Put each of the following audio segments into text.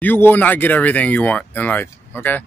You will not get everything you want in life, okay?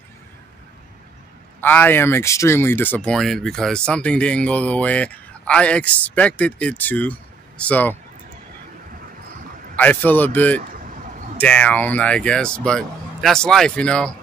I am extremely disappointed because something didn't go the way I expected it to. So I feel a bit down, I guess, but that's life, you know.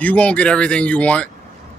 You won't get everything you want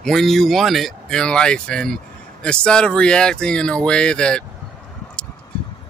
when you want it in life and instead of reacting in a way that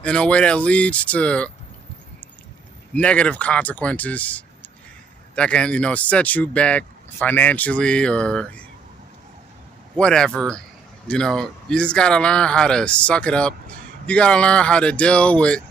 in a way that leads to negative consequences that can, you know, set you back financially or whatever, you know, you just got to learn how to suck it up. You got to learn how to deal with,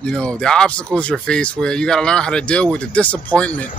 you know, the obstacles you're faced with. You got to learn how to deal with the disappointment,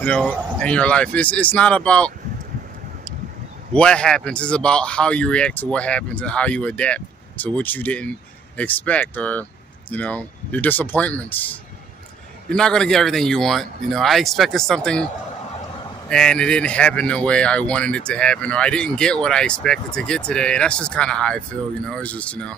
you know, in your life. It's it's not about what happens, it's about how you react to what happens and how you adapt to what you didn't expect or, you know, your disappointments. You're not going to get everything you want. You know, I expected something and it didn't happen the way I wanted it to happen, or I didn't get what I expected to get today. And that's just kind of how I feel, you know. It's just, you know,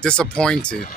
disappointed.